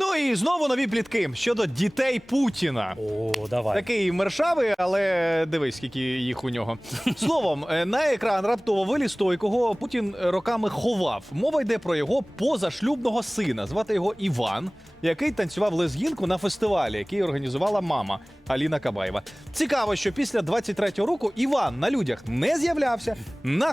Ну і знову нові плітки щодо дітей Путіна. О, давай. Такий мершавий, але дивись, скільки їх у нього. Словом, е, на екран раптово виліз той, кого Путін роками ховав. Мова йде про його позашлюбного сина. Звати його Іван, який танцював лезгінку на фестивалі, який організувала мама Аліна Кабаєва. Цікаво, що після 23-го року Іван на людях не з'являвся. На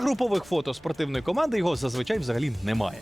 групових фото спортивної команди його зазвичай взагалі немає.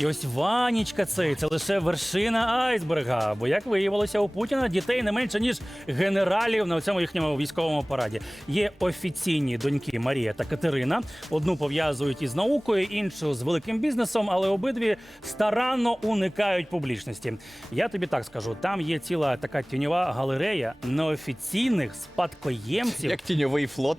І ось Ванічка цей це лише вершина айсберга. Бо як виявилося, у Путіна дітей не менше ніж генералів на цьому їхньому військовому параді. Є офіційні доньки Марія та Катерина. Одну пов'язують із наукою, іншу з великим бізнесом, але обидві старанно уникають публічності. Я тобі так скажу: там є ціла така тіньова галерея неофіційних спадкоємців Як тіньовий флот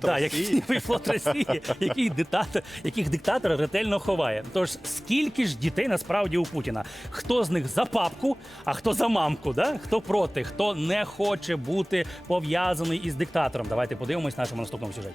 так, як тіньовий флот Росії, який диктатор, яких диктатор ретельно ховає. Тож скільки ж дітей насправді у Путіна? Хто з них за папку, а хто за мамку? Да? Хто проти, хто не хоче бути пов'язаний із диктатором? Давайте подивимось нашому наступному сюжеті.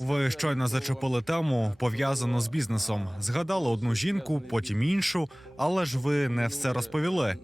Ви щойно зачепили тему пов'язану з бізнесом. Згадали одну жінку, потім іншу, але ж ви не все розповіли.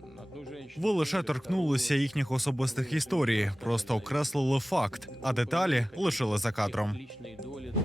Ви лише торкнулися їхніх особистих історій, просто окреслили факт, а деталі лишили за кадром.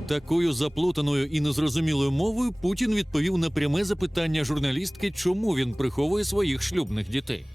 Такою заплутаною і незрозумілою мовою Путін відповів на пряме запитання журналістки, чому він приховує своїх шлюбних дітей.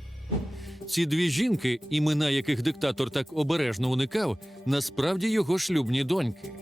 Ці дві жінки, імена яких диктатор так обережно уникав, насправді його шлюбні доньки.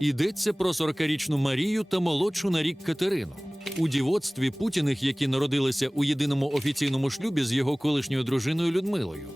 Йдеться про 40-річну Марію та молодшу на рік Катерину. У дівоцтві Путіних, які народилися у єдиному офіційному шлюбі з його колишньою дружиною Людмилою.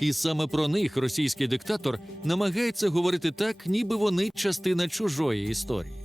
І саме про них російський диктатор намагається говорити так, ніби вони частина чужої історії.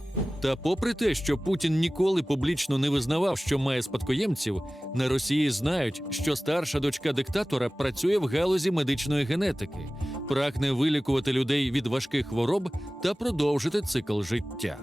Та попри те, що Путін ніколи публічно не визнавав, що має спадкоємців, на Росії знають, що старша дочка диктатора працює в галузі медичної генетики, прагне вилікувати людей від важких хвороб та продовжити цикл життя.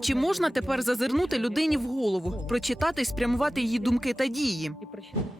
Чи можна тепер зазирнути людині в голову, прочитати і спрямувати її думки та дії?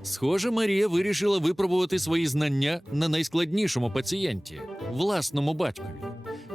Схоже, Марія вирішила випробувати свої знання на найскладнішому пацієнті власному батькові.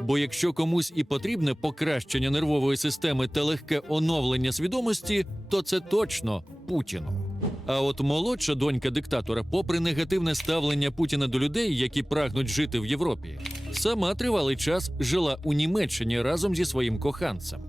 Бо якщо комусь і потрібне покращення нервової системи та легке оновлення свідомості, то це точно Путіну. А от молодша донька диктатора, попри негативне ставлення Путіна до людей, які прагнуть жити в Європі, сама тривалий час жила у Німеччині разом зі своїм коханцем.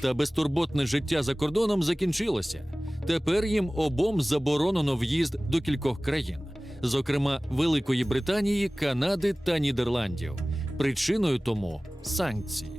Та безтурботне життя за кордоном закінчилося. Тепер їм обом заборонено в'їзд до кількох країн, зокрема Великої Британії, Канади та Нідерландів. Причиною тому санкції.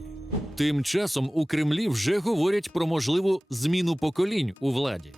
Тим часом у Кремлі вже говорять про можливу зміну поколінь у владі.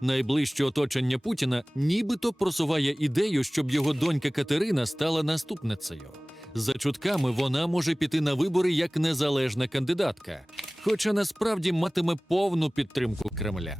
Найближче оточення Путіна нібито просуває ідею, щоб його донька Катерина стала наступницею. За чутками вона може піти на вибори як незалежна кандидатка, хоча насправді матиме повну підтримку Кремля.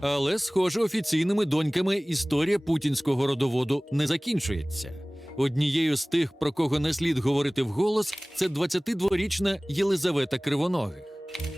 Але, схоже, офіційними доньками історія путінського родоводу не закінчується. Однією з тих, про кого не слід говорити вголос, це 22-річна Єлизавета Кривоногих.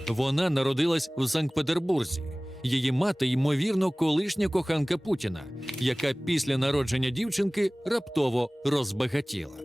Вона народилась в Санкт-Петербурзі. Її мати, ймовірно, колишня коханка Путіна, яка після народження дівчинки раптово розбагатіла.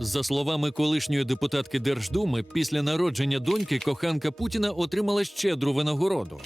За словами колишньої депутатки Держдуми, після народження доньки коханка Путіна отримала щедру винагороду.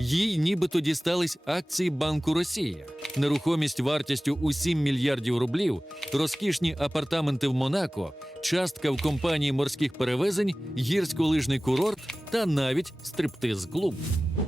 Їй нібито дістались акції Банку Росія, нерухомість вартістю у 7 мільярдів рублів, розкішні апартаменти в Монако, частка в компанії морських перевезень, гірськолижний курорт та навіть стриптиз-клуб.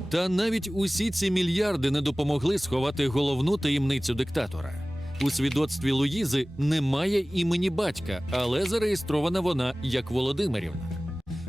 Та навіть усі ці мільярди не допомогли сховати головну таємницю диктатора. У свідоцтві Луїзи немає імені батька, але зареєстрована вона як Володимирівна.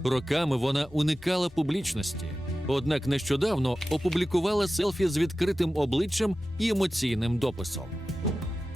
Роками вона уникала публічності, однак нещодавно опублікувала селфі з відкритим обличчям і емоційним дописом.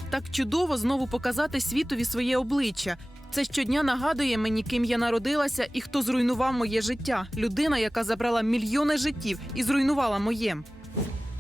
Так чудово знову показати світові своє обличчя. Це щодня нагадує мені, ким я народилася і хто зруйнував моє життя. Людина, яка забрала мільйони життів і зруйнувала моє.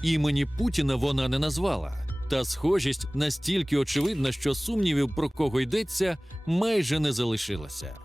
Імені Путіна вона не назвала. Та схожість настільки очевидна, що сумнівів про кого йдеться майже не залишилося.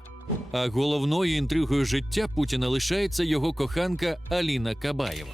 А головною інтригою життя Путіна лишається його коханка Аліна Кабаєва.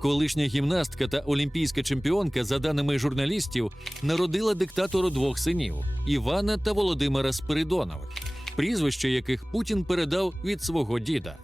Колишня гімнастка та олімпійська чемпіонка, за даними журналістів, народила диктатору двох синів Івана та Володимира Спиридонових, прізвище яких Путін передав від свого діда.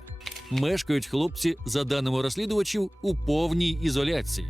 мешкають хлопці, за даними розслідувачів, у повній ізоляції.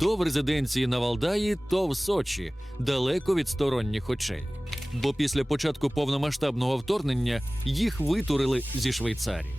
То в резиденції на Валдаї, то в Сочі, далеко від сторонніх очей. Бо після початку повномасштабного вторгнення їх витурили зі Швейцарії.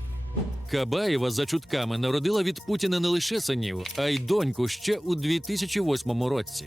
Кабаєва за чутками народила від Путіна не лише синів, а й доньку ще у 2008 році.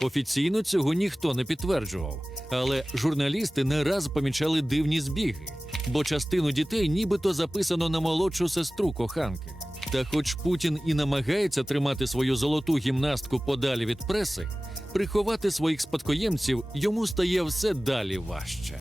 Офіційно цього ніхто не підтверджував, але журналісти не раз помічали дивні збіги, бо частину дітей нібито записано на молодшу сестру коханки. Та хоч Путін і намагається тримати свою золоту гімнастку подалі від преси, приховати своїх спадкоємців йому стає все далі важче.